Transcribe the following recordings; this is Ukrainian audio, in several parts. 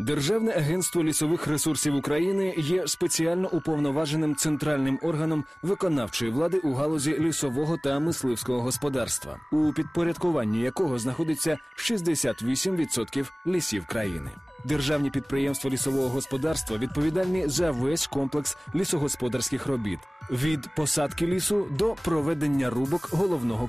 Державне агентство лісових ресурсів України є спеціально уповноваженим центральним органом виконавчої влади у галузі лісового та мисливського господарства, у підпорядкуванні якого знаходиться 68% лісів країни. Державні підприємства лісового господарства відповідальні за весь комплекс лісогосподарських робіт від посадки лісу до проведення рубок головного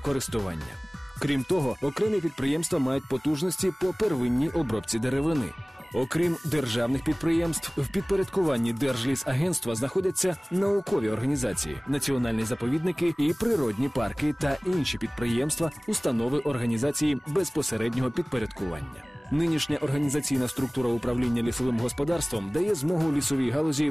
користування. Крім того, окремі підприємства мають потужності по первинній обробці деревини. Окрім державних підприємств, в підпорядкуванні Держлісагентства знаходяться наукові організації, національні заповідники і природні парки та інші підприємства, установи організації безпосереднього підпорядкування. Нинішня організаційна структура управління лісовим господарством дає змогу лісовій галузі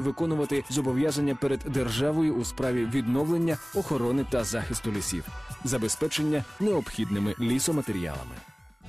виконувати зобов'язання перед державою у справі відновлення, охорони та захисту лісів, забезпечення необхідними лісоматеріалами.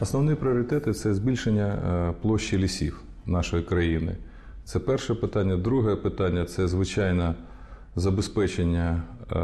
Основні пріоритети це збільшення е, площі лісів нашої країни. Це перше питання. Друге питання це звичайно забезпечення е,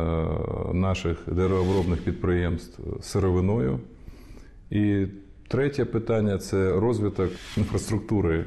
наших деревообробних підприємств сировиною. І третє питання це розвиток інфраструктури е,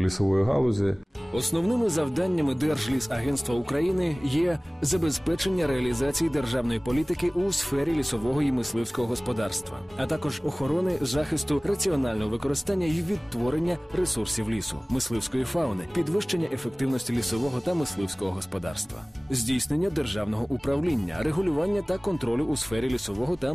лісової галузі. Основними завданнями Держлісагентства України є забезпечення реалізації державної політики у сфері лісового і мисливського господарства, а також охорони, захисту, раціонального використання і відтворення ресурсів лісу, мисливської фауни, підвищення ефективності лісового та мисливського господарства, здійснення державного управління, регулювання та контролю у сфері лісового та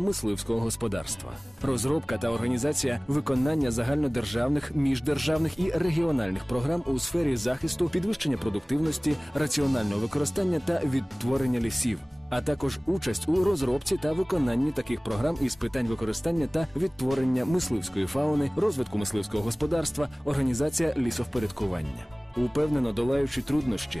мисливського господарства, розробка та організація виконання загальнодержавних, міждержавних і регіональних програм у сфері захисту, підвищення продуктивності, раціонального використання та відтворення лісів. А також участь у розробці та виконанні таких програм із питань використання та відтворення мисливської фауни, розвитку мисливського господарства, організація лісовпорядкування. Упевнено долаючи труднощі,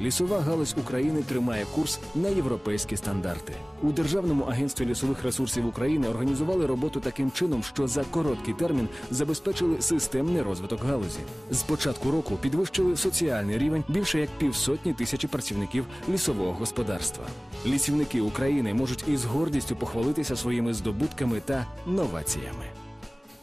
лісова галузь України тримає курс на європейські стандарти. У Державному агентстві лісових ресурсів України організували роботу таким чином, що за короткий термін забезпечили системний розвиток галузі. З початку року підвищили соціальний рівень більше як півсотні тисячі працівників лісового господарства. Лісівники України можуть із гордістю похвалитися своїми здобутками та новаціями.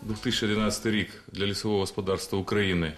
2011 рік для лісового господарства України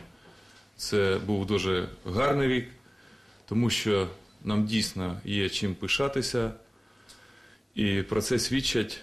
це був дуже гарний рік, тому що нам дійсно є чим пишатися, і про це свідчать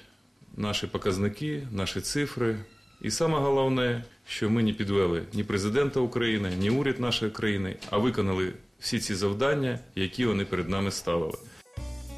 наші показники, наші цифри. І саме головне, що ми не підвели ні президента України, ні уряд нашої країни, а виконали всі ці завдання, які вони перед нами ставили.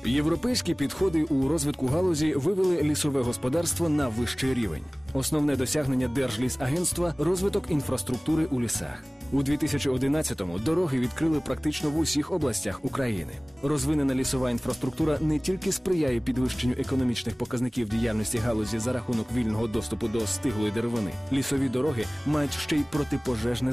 Європейські підходи у розвитку галузі вивели лісове господарство на вищий рівень. Основне досягнення Держлісагентства – розвиток інфраструктури у лісах. У 2011-му дороги відкрили практично в усіх областях України. Розвинена лісова інфраструктура не тільки сприяє підвищенню економічних показників діяльності галузі за рахунок вільного доступу до стиглої деревини. Лісові дороги мають ще й протипожежне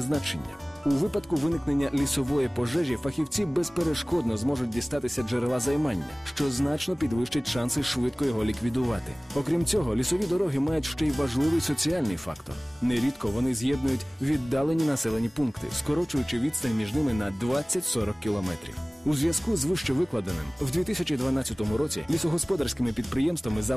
значення. У випадку виникнення лісової пожежі фахівці безперешкодно зможуть дістатися джерела займання, що значно підвищить шанси швидко його ліквідувати. Окрім цього, лісові дороги мають ще й важливий соціальний фактор. Нерідко вони з'єднують віддалені населені пункти, скорочуючи відстань між ними на 20-40 кілометрів. У зв'язку з вищевикладеним в 2012 році лісогосподарськими підприємствами за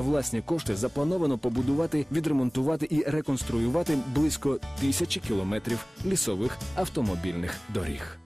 власні кошти заплановано побудувати, відремонтувати і реконструювати близько тисячі кілометрів лісових автомобільних доріг.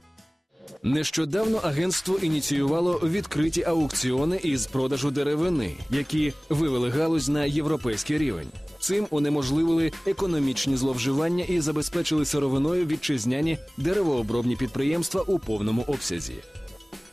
Нещодавно агентство ініціювало відкриті аукціони із продажу деревини, які вивели галузь на європейський рівень. Цим унеможливили економічні зловживання і забезпечили сировиною вітчизняні деревообробні підприємства у повному обсязі.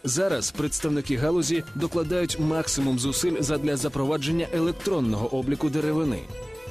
Зараз представники галузі докладають максимум зусиль задля запровадження електронного обліку деревини.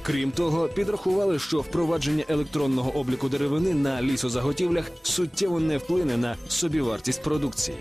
Крім того, підрахували, що впровадження електронного обліку деревини на лісозаготівлях суттєво не вплине на собівартість продукції.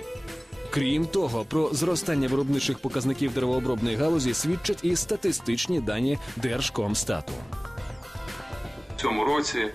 Крім того, про зростання виробничих показників деревообробної галузі свідчать і статистичні дані Держкомстату. В цьому році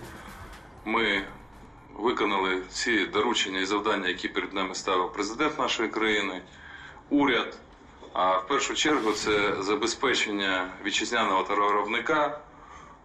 ми виконали ці доручення і завдання, які перед нами ставив президент нашої країни, уряд. А в першу чергу це забезпечення вітчизняного товаровиробника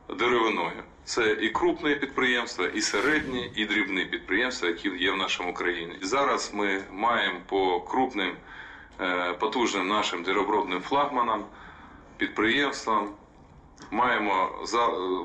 деревиною. Це і крупні підприємства, і середні, і дрібні підприємства, які є в нашому країні. І зараз ми маємо по крупним е, потужним нашим деревообробним флагманам, підприємствам. Маємо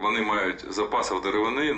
вони мають запасів деревини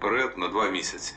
наперед на два місяці.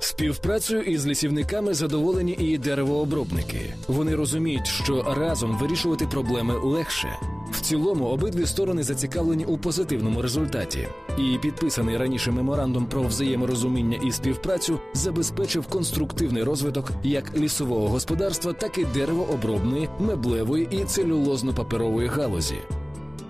Співпрацею із лісівниками задоволені і деревообробники. Вони розуміють, що разом вирішувати проблеми легше. В цілому обидві сторони зацікавлені у позитивному результаті. І підписаний раніше меморандум про взаєморозуміння і співпрацю забезпечив конструктивний розвиток як лісового господарства, так і деревообробної, меблевої і целюлозно-паперової галузі.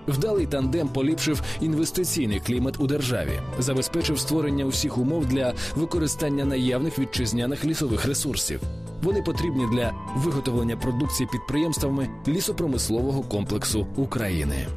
Вдалий тандем поліпшив інвестиційний клімат у державі, забезпечив створення усіх умов для використання наявних вітчизняних лісових ресурсів. Вони потрібні для виготовлення продукції підприємствами лісопромислового комплексу України.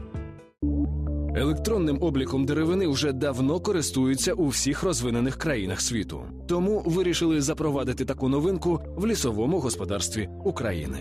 Електронним обліком деревини вже давно користуються у всіх розвинених країнах світу. Тому вирішили запровадити таку новинку в лісовому господарстві України.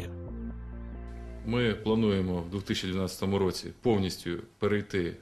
Ми плануємо в 2012 році повністю перейти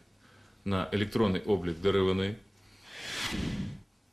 на електронний облік деревини,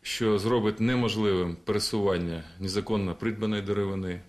що зробить неможливим пересування незаконно придбаної деревини,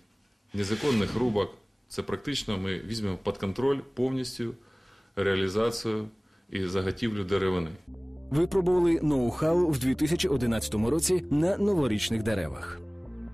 незаконних рубок. Це практично ми візьмемо під контроль повністю реалізацію і заготівлю деревини. Випробували ноу-хау в 2011 році на новорічних деревах.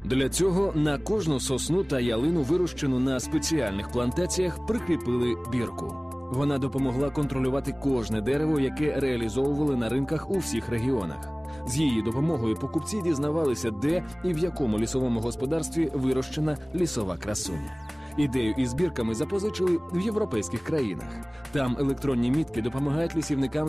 Для цього на кожну сосну та ялину, вирощену на спеціальних плантаціях, прикріпили бірку. Вона допомогла контролювати кожне дерево, яке реалізовували на ринках у всіх регіонах. З її допомогою покупці дізнавалися, де і в якому лісовому господарстві вирощена лісова красуня. Ідею із бірками запозичили в європейських країнах. Там електронні мітки допомагають лісівникам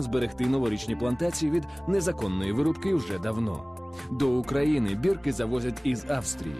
зберегти новорічні плантації від незаконної вирубки вже давно. До України бірки завозять із Австрії.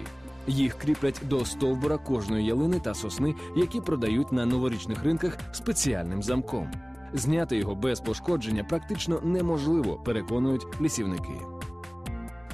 Їх кріплять до стовбура кожної ялини та сосни, які продають на новорічних ринках спеціальним замком. Зняти його без пошкодження практично неможливо, переконують лісівники.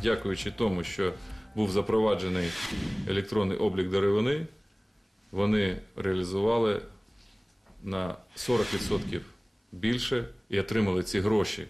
Дякуючи тому, що був запроваджений електронний облік деревини, вони реалізували на 40% більше і отримали ці гроші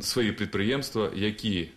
свої підприємства, які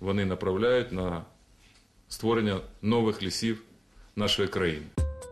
вони направляють на створення нових лісів нашої країни.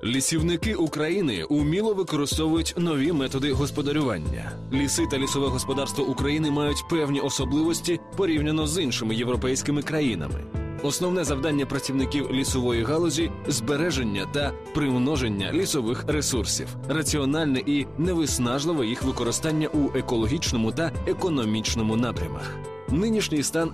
Лісівники України уміло використовують нові методи господарювання. Ліси та лісове господарство України мають певні особливості порівняно з іншими європейськими країнами. Основне завдання працівників лісової галузі збереження та примноження лісових ресурсів, раціональне і невиснажливе їх використання у екологічному та економічному напрямах. Нинішній стан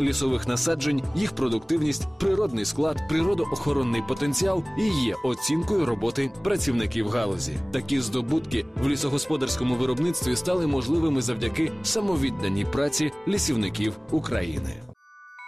лісових насаджень, їх продуктивність, природний склад, природоохоронний потенціал і є оцінкою роботи працівників галузі. Такі здобутки в лісогосподарському виробництві стали можливими завдяки самовідданій праці лісівників України.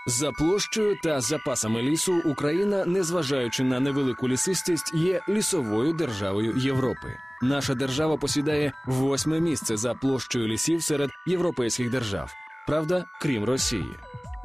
За площею та запасами лісу Україна, незважаючи на невелику лісистість, є лісовою державою Європи. Наша держава посідає восьме місце за площею лісів серед європейських держав. Правда, крім Росії.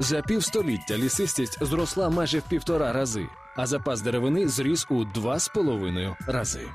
За півстоліття лісистість зросла майже в півтора рази, а запас деревини зріс у два з половиною рази.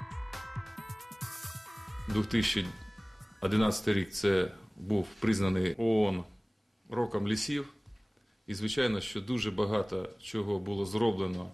2011 рік це був признаний ООН роком лісів. І, звичайно, що дуже багато чого було зроблено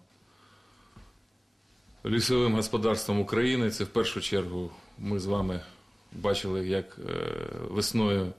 лісовим господарством України. Це в першу чергу ми з вами бачили, як е, весною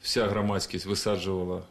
вся громадськість висаджувала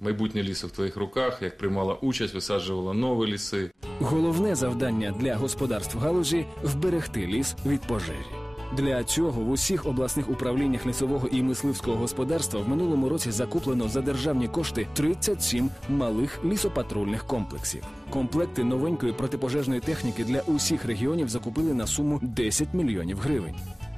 майбутнє лісо в твоїх руках, як приймала участь, висаджувала нові ліси. Головне завдання для господарств галузі вберегти ліс від пожежі. Для цього в усіх обласних управліннях лісового і мисливського господарства в минулому році закуплено за державні кошти 37 малих лісопатрульних комплексів. Комплекти новенької протипожежної техніки для усіх регіонів закупили на суму 10 мільйонів гривень.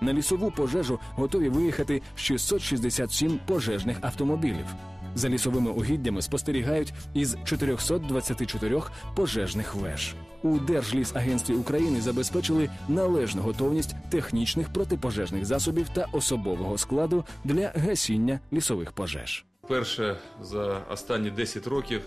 На лісову пожежу готові виїхати 667 пожежних автомобілів. За лісовими угіддями спостерігають із 424 пожежних веж. У Держлісагентстві України забезпечили належну готовність технічних протипожежних засобів та особового складу для гасіння лісових пожеж. Перше за останні 10 років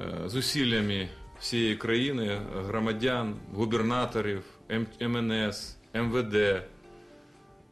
е, зусиллями всієї країни, громадян, губернаторів, МНС, МВД,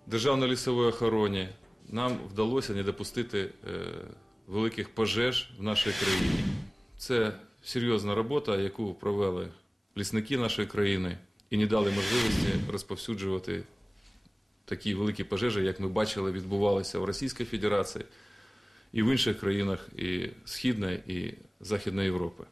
Державної лісової охорони нам вдалося не допустити е, великих пожеж в нашій країні. Це серйозна робота, яку провели лісники нашої країни і не дали можливості розповсюджувати такі великі пожежі, як ми бачили, відбувалися в Російській Федерації і в інших країнах і Східної, і Західної Європи.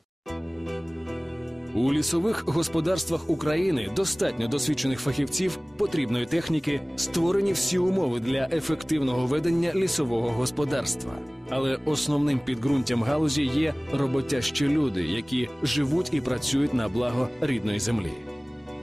У лісових господарствах України достатньо досвідчених фахівців, потрібної техніки, створені всі умови для ефективного ведення лісового господарства. Але основним підґрунтям галузі є роботящі люди, які живуть і працюють на благо рідної землі.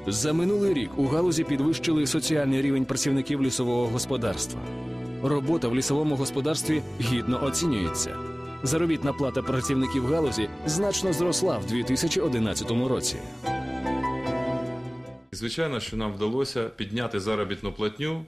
За минулий рік у галузі підвищили соціальний рівень працівників лісового господарства. Робота в лісовому господарстві гідно оцінюється. Заробітна плата працівників галузі значно зросла в 2011 році. Звичайно, що нам вдалося підняти заробітну платню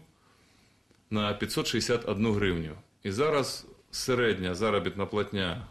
на 561 гривню. І зараз середня заробітна платня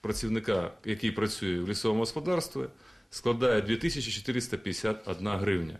працівника, який працює в лісовому господарстві, складає 2451 гривня,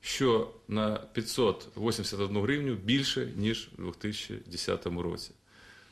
що на 581 гривню більше, ніж у 2010 році.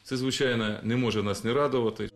Це, звичайно, не може нас не радувати.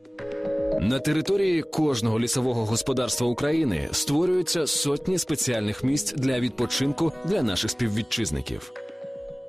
На території кожного лісового господарства України створюються сотні спеціальних місць для відпочинку для наших співвітчизників.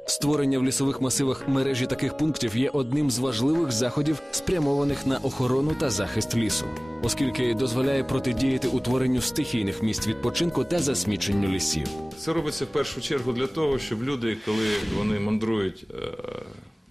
Створення в лісових масивах мережі таких пунктів є одним з важливих заходів, спрямованих на охорону та захист лісу, оскільки дозволяє протидіяти утворенню стихійних місць відпочинку та засміченню лісів. Це робиться в першу чергу для того, щоб люди, коли вони мандрують е,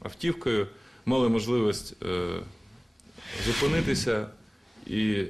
автівкою, мали можливість е, зупинитися і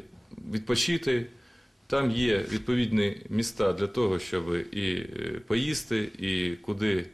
відпочити. Там є відповідні міста для того, щоб і е, поїсти, і куди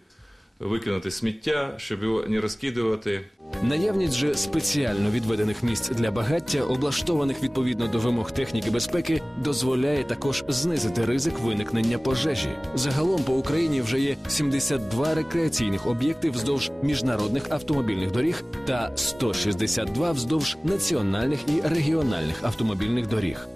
викинути сміття, щоб його не розкидувати. Наявність же спеціально відведених місць для багаття, облаштованих відповідно до вимог техніки безпеки, дозволяє також знизити ризик виникнення пожежі. Загалом по Україні вже є 72 рекреаційних об'єкти вздовж міжнародних автомобільних доріг та 162 вздовж національних і регіональних автомобільних доріг.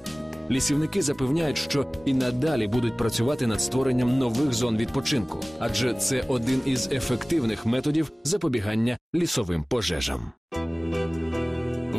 Лісівники запевняють, що і надалі будуть працювати над створенням нових зон відпочинку, адже це один із ефективних методів запобігання лісовим пожежам.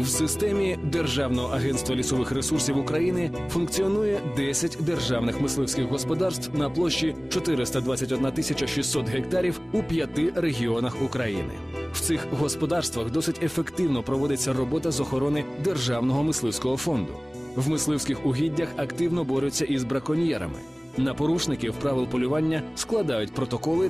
В системі Державного агентства лісових ресурсів України функціонує 10 державних мисливських господарств на площі 421 тисяча 600 гектарів у п'яти регіонах України. В цих господарствах досить ефективно проводиться робота з охорони державного мисливського фонду. В мисливських угіддях активно борються із браконьєрами. На порушників правил полювання складають протоколи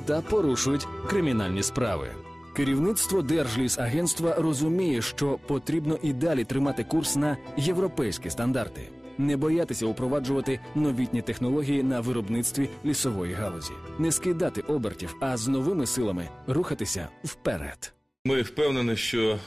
та порушують кримінальні справи. Керівництво Держлісагентства розуміє, що потрібно і далі тримати курс на європейські стандарти, не боятися упроваджувати новітні технології на виробництві лісової галузі, не скидати обертів, а з новими силами рухатися вперед. Ми впевнені, що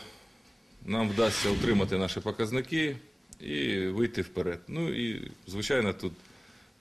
нам вдасться утримати наші показники і вийти вперед. Ну і, звичайно, тут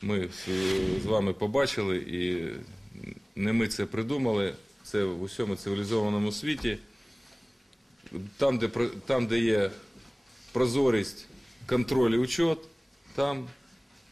ми з- вами побачили, і не ми це придумали. Це в усьому цивілізованому світі. Там, де, там, де є прозорість, контроль і учет, там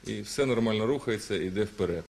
і все нормально рухається і йде вперед.